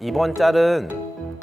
이번 짤은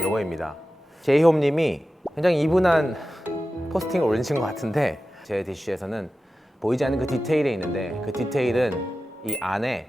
요거입니다. 제이홈님이 굉장히 이분한 포스팅을 올리신 것 같은데 제 디쉬에서는 보이지 않는 그 디테일이 있는데 그 디테일은 이 안에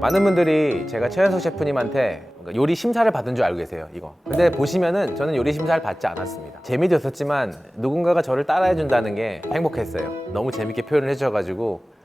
많은 분들이 제가 최현석 셰프님한테 요리 심사를 받은 줄 알고 계세요 이거. 근데 보시면은 저는 요리 심사를 받지 않았습니다. 재미도 있었지만 누군가가 저를 따라해 준다는 게 행복했어요. 너무 재밌게 표현을 해주셔가지고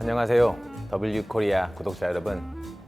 안녕하세요. W 코리아 구독자 여러분.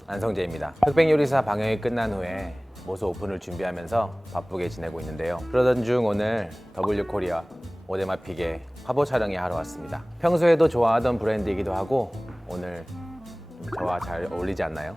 안성재입니다. 흑백 요리사 방영이 끝난 후에 모수 오픈을 준비하면서 바쁘게 지내고 있는데요. 그러던 중 오늘 W 코리아 오데마픽에 화보 촬영에 하러 왔습니다. 평소에도 좋아하던 브랜드이기도 하고 오늘 좀 저와 잘 어울리지 않나요?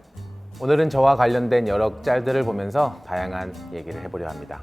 오늘은 저와 관련된 여러 짤들을 보면서 다양한 얘기를 해보려 합니다.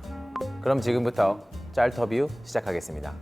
그럼 지금부터 짤터뷰 시작하겠습니다.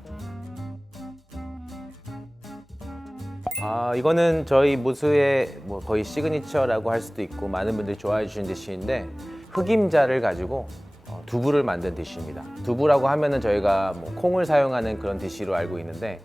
아 이거는 저희 무수의 뭐 거의 시그니처라고 할 수도 있고 많은 분들이 좋아해 주시는 디쉬인데 흑임자를 가지고 어, 두부를 만든 디쉬입니다. 두부라고 하면은 저희가 뭐 콩을 사용하는 그런 디쉬로 알고 있는데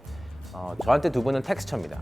어, 저한테 두부는 텍스처입니다.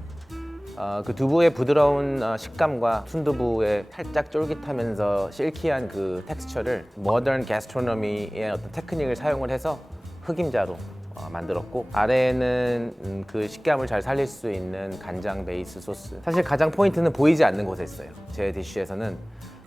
어, 그 두부의 부드러운 어, 식감과 순두부의 살짝 쫄깃하면서 실키한 그 텍스처를 모던 게스트로노미의 어떤 테크닉을 사용을 해서 흑임자로 어, 만들었고 아래에는 음, 그 식감을 잘 살릴 수 있는 간장 베이스 소스. 사실 가장 포인트는 보이지 않는 곳에 있어요. 제 디쉬에서는.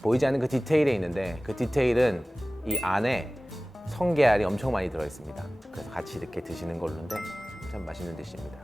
보이지 않는 그 디테일에 있는데 그 디테일은 이 안에 성게알이 엄청 많이 들어있습니다. 그래서 같이 이렇게 드시는 걸로인데 참 맛있는 디쉬입니다.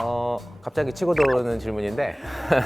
어 갑자기 치고 들어오는 질문인데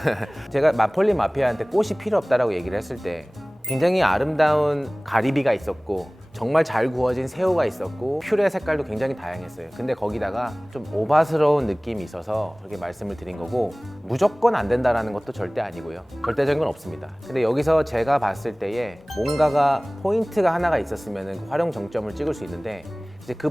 제가 마폴리 마피아한테 꽃이 필요 없다라고 얘기를 했을 때 굉장히 아름다운 가리비가 있었고 정말 잘 구워진 새우가 있었고 퓨레 색깔도 굉장히 다양했어요. 근데 거기다가 좀 오바스러운 느낌이 있어서 그렇게 말씀을 드린 거고 무조건 안 된다라는 것도 절대 아니고요. 절대적인 건 없습니다. 근데 여기서 제가 봤을 때에 뭔가가 포인트가 하나가 있었으면 활용 정점을 찍을 수 있는데 이제 그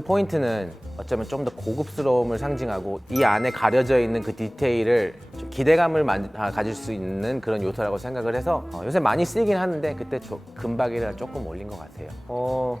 포인트는 어쩌면 좀 더 고급스러움을 상징하고 이 안에 가려져 있는 그 디테일을 좀 기대감을 만- 아, 가질 수 있는 그런 요소라고 생각을 해서 어, 요새 많이 쓰이긴 하는데 그때 저, 금박이라 조금 올린 것 같아요. 어,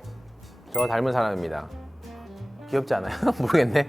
저 닮은 사람입니다. 귀엽지 않아요? 모르겠네.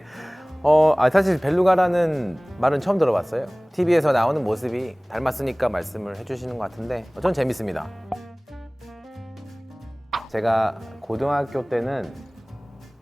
어, 아, 사실 벨루가라는 말은 처음 들어봤어요. TV에서 나오는 모습이 닮았으니까 말씀을 해주시는 것 같은데 어, 전 재밌습니다. 제가 고등학교 때는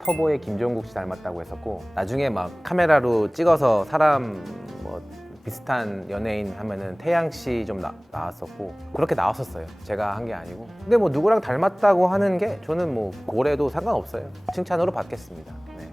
터보의 김종국 씨 닮았다고 했었고 나중에 막 카메라로 찍어서 사람 뭐 비슷한 연예인 하면은 태양 씨 좀 나왔었고 그렇게 나왔었어요. 제가 한 게 아니고. 근데 뭐 누구랑 닮았다고 하는 게 저는 뭐 고래도 상관없어요. 칭찬으로 받겠습니다. 네.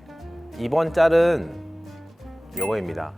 이번 짤은 요거입니다.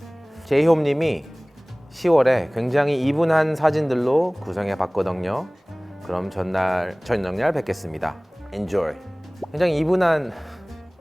제이홈님이 10월에 굉장히 이분한 사진들로 구성해 봤거든요. 그럼 전날 전정날 뵙겠습니다. Enjoy. 굉장히 이분한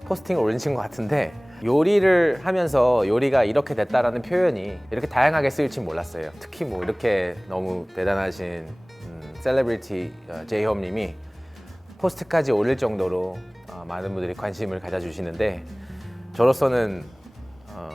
포스팅을 올리신 것 같은데 요리를 하면서 요리가 이렇게 됐다라는 표현이 이렇게 다양하게 쓰일지 몰랐어요. 특히 뭐 이렇게 너무 대단하신 음, 셀레브리티 어, 제이홈님이 포스트까지 올릴 정도로 어, 많은 분들이 관심을 가져주시는데 저로서는 어,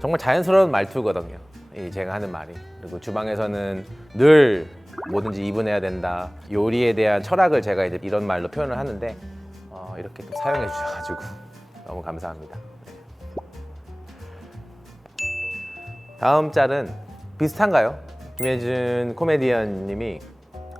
정말 자연스러운 말투거든요. 이 제가 하는 말이. 그리고 주방에서는 늘 뭐든지 이분해야 된다. 요리에 대한 철학을 제가 이제 이런 말로 표현을 하는데 어, 이렇게 또 사용해 주셔가지고 너무 감사합니다. 네. 다음 짤은 비슷한가요? 김혜준 코미디언님이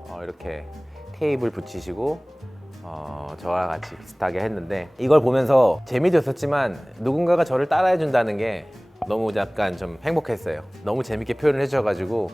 어, 이렇게 테이블 붙이시고 어, 저와 같이 비슷하게 했는데 이걸 보면서 재미도 있었지만 누군가가 저를 따라해 준다는 게 너무 약간 좀 행복했어요. 너무 재밌게 표현을 해주셔가지고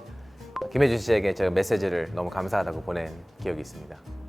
김혜준 씨에게 제가 메시지를 너무 감사하다고 보낸 기억이 있습니다.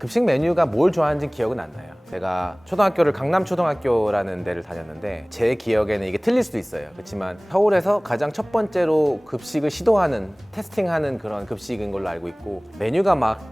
급식 메뉴가 뭘 좋아하는지 기억은 안 나요. 제가 초등학교를 강남초등학교라는 데를 다녔는데 제 기억에는 이게 틀릴 수도 있어요. 그렇지만 서울에서 가장 첫 번째로 급식을 시도하는 테스팅하는 그런 급식인 걸로 알고 있고 메뉴가 막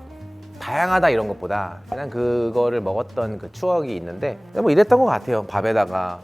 다양하다 이런 것보다 그냥 그거를 먹었던 그 추억이 있는데 뭐 이랬던 것 같아요. 밥에다가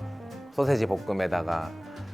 소세지 볶음에다가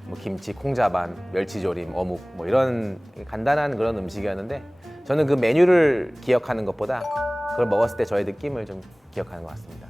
뭐 김치, 콩자반, 멸치조림, 어묵 뭐 이런 간단한 그런 음식이었는데 저는 그 메뉴를 기억하는 것보다 그걸 먹었을 때 저의 느낌을 좀 기억하는 것 같습니다.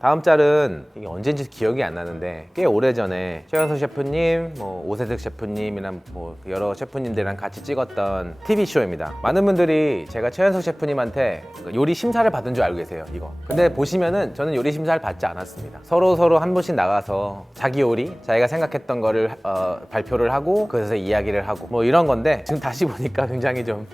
다음 짤은 이게 언제인지 기억이 안 나는데 꽤 오래전에 최현석 셰프님, 뭐 오세득 셰프님이랑 뭐 여러 셰프님들이랑 같이 찍었던 TV 쇼입니다. 많은 분들이 제가 최현석 셰프님한테 그 요리 심사를 받은 줄 알고 계세요. 이거. 근데 보시면은 저는 요리 심사를 받지 않았습니다. 서로 서로 한 번씩 나가서 자기 요리, 자기가 생각했던 거를 어, 발표를 하고 그래서 이야기를 하고 뭐 이런 건데 지금 다시 보니까 굉장히 좀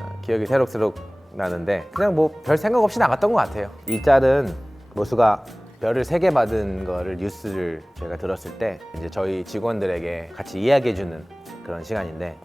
어, 기억이 새록새록 나는데 그냥 뭐 별 생각 없이 나갔던 것 같아요. 이 짤은 모수가 별을 세 개 받은 거를 뉴스를 제가 들었을 때 이제 저희 직원들에게 같이 이야기해 주는 그런 시간인데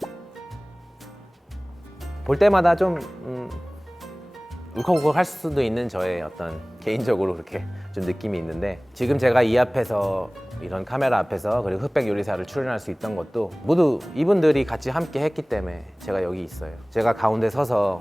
볼 때마다 좀 음, 울컥울컥 할 수도 있는 저의 어떤 개인적으로 그렇게 좀 느낌이 있는데 지금 제가 이 앞에서 이런 카메라 앞에서 그리고 흑백 요리사를 출연할 수 있던 것도 모두 이분들이 같이 함께 했기 때문에 제가 여기 있어요. 제가 가운데 서서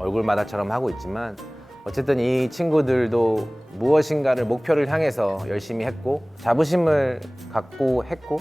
얼굴마다처럼 하고 있지만 어쨌든 이 친구들도 무엇인가를 목표를 향해서 열심히 했고 자부심을 갖고 했고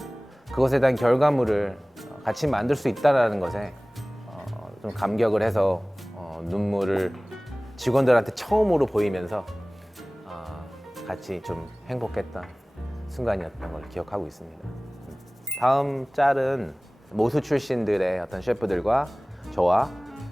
그것에 대한 결과물을 같이 만들 수 있다는 것에 어, 좀 감격을 해서 어, 눈물을 직원들한테 처음으로 보이면서 어, 같이 좀 행복했던 순간이었던 걸 기억하고 있습니다. 다음 짤은 모수 출신들의 어떤 셰프들과 저와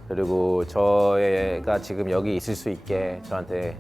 그리고 저희가 지금 여기 있을 수 있게 저한테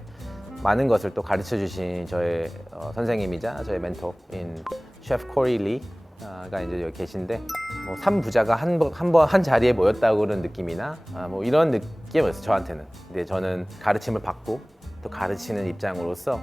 많은 것을 또 가르쳐 주신 저의 어, 선생님이자 저의 멘토인 셰프 코리 리가 이제 여기 계신데 뭐 삼부자가 한번한 한 자리에 모였다고 그런 느낌이나 아, 뭐 이런 느낌이었어요 저한테는. 근데 저는 가르침을 받고 또 가르치는 입장으로서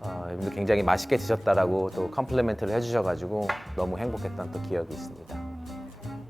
어, 굉장히 맛있게 드셨다라고 또 컴플리멘트를 해주셔가지고 너무 행복했던 또 기억이 있습니다.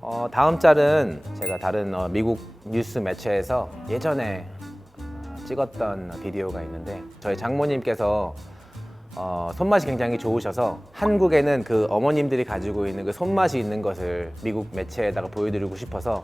어, 다음 짤은 제가 다른 어, 미국 뉴스 매체에서 예전에 어, 찍었던 비디오가 있는데 저희 장모님께서 어, 손맛이 굉장히 좋으셔서 한국에는 그 어머님들이 가지고 있는 그 손맛이 있는 것을 미국 매체에다가 보여드리고 싶어서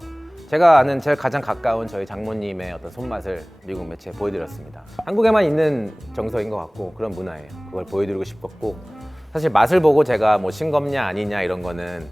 제가 아는 제일 가장 가까운 저희 장모님의 어떤 손맛을 미국 매체에 보여드렸습니다. 한국에만 있는 정서인 것 같고 그런 문화예요. 그걸 보여드리고 싶었고 사실 맛을 보고 제가 뭐 싱겁냐 아니냐 이런 거는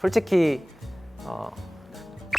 솔직히 어,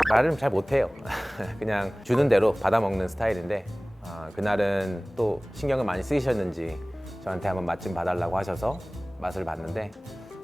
말을 잘 못해요. 그냥 주는 대로 받아 먹는 스타일인데 어, 그날은 또 신경을 많이 쓰이셨는지 저한테 한번 맛 좀 봐달라고 하셔서 맛을 봤는데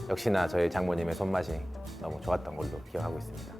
역시나 저희 장모님의 손맛이 너무 좋았던 걸로 기억하고 있습니다.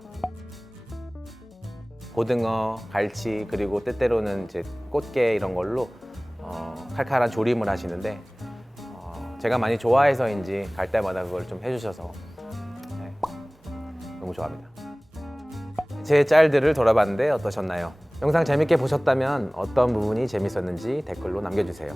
고등어, 갈치 그리고 때때로는 이제 꽃게 이런 걸로 어, 칼칼한 조림을 하시는데 어, 제가 많이 좋아해서인지 갈 때마다 그걸 좀 해주셔서 네, 너무 좋아합니다. 제 짤들을 돌아봤는데 어떠셨나요? 영상 재밌게 보셨다면 어떤 부분이 재밌었는지 댓글로 남겨주세요.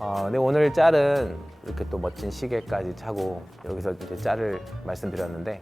아, 근데 오늘 짤은 이렇게 또 멋진 시계까지 차고 여기서 이제 짤을 말씀드렸는데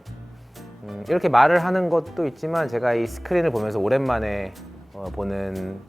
음, 이렇게 말을 하는 것도 있지만 제가 이 스크린을 보면서 오랜만에 어, 보는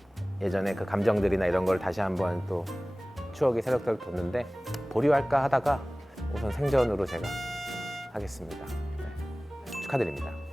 예전에 그 감정들이나 이런 걸 다시 한번 또 추억이 새록새록 돋는데 보류 할까 하다가 우선 생전으로 제가 하겠습니다. 네. 축하드립니다.